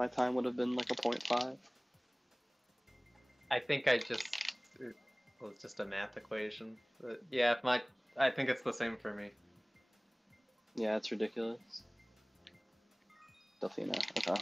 my time would have been like a 0.5. I think I just it was just a math equation. But yeah, my I think it's the same for me. Yeah, it's ridiculous. Delfino, okay.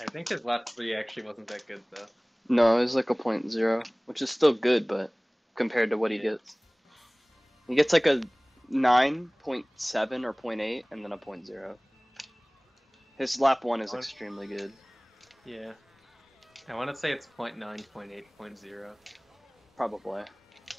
I think his last three actually wasn't that good though. No, it was like a point zero, which is still good, but compared to what he Yeah. gets, he gets like a nine point seven or 0.8, and then a point zero. His lap one is extremely good. Yeah. I want to say it's 0.9, 0.8, 0.0. Probably,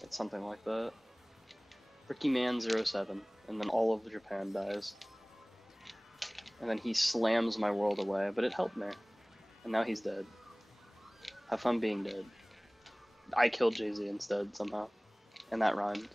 it's something like that. Ricky Man 07, and then all of Japan dies, and then he slams my world away, but it helped me, and now he's dead. Have fun being dead. I killed Jay Z instead somehow, and that rhymed.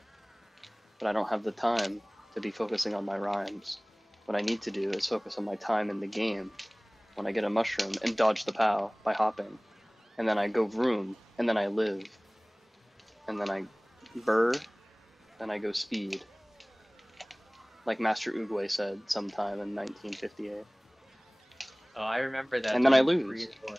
But I don't have the time to be focusing on my rhymes. What I need to do is focus on my time in the game when I get a mushroom and dodge the POW by hopping. And then I go vroom, and then I live. And then I burr, then I go speed. Like Master Oogway said sometime in 1958. Oh, I remember that. And then I lose. three and four.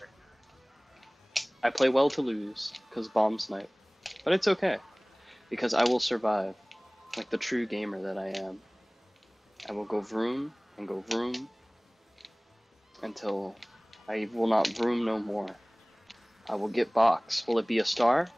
I play well to lose, because bomb snipe. But it's okay, because I will survive, like the true gamer that I am. I will go vroom and go vroom until I will not vroom no more. I will get box. Will it be a star?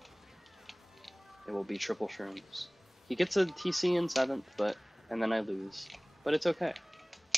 It will be triple shrooms. He gets a TC in seventh, but and then I lose. But it's okay,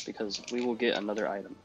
because we will get another item.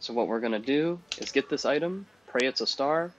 So what we're gonna do is get this item, pray it's a star.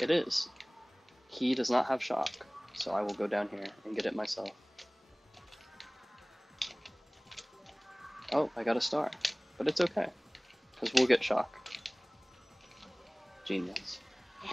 It is. He does not have shock, so I will go down here and get it myself. Oh, I got a star. But it's okay, because we'll get shock. Genius.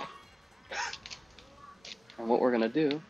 And what we're gonna do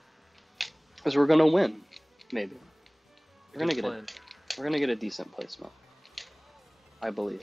is we're gonna win, maybe. We're gonna Good get a we're gonna get a decent placement. I believe.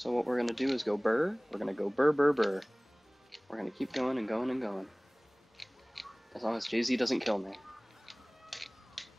So what we're gonna do is go burr. We're gonna go burr burr burr. We're gonna keep going and going and going. As long as Jay-Z doesn't kill me.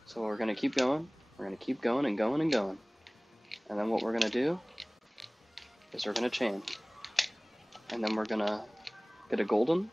So we're gonna keep going. We're gonna keep going and going and going. And then what we're gonna do is we're gonna chain. And then we're gonna get a golden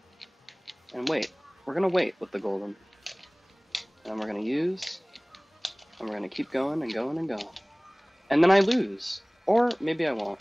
and wait. We're gonna wait with the golden. And we're gonna use, and we're gonna keep going and going and going. And then I lose. Or maybe I won't.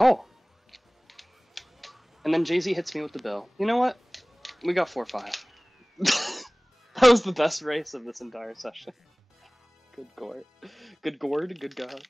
Oh! And then Jay-Z hits me with the bill. You know what? We got 4-5. that was the best race of this entire session. Good gourd. Good gourd, good god.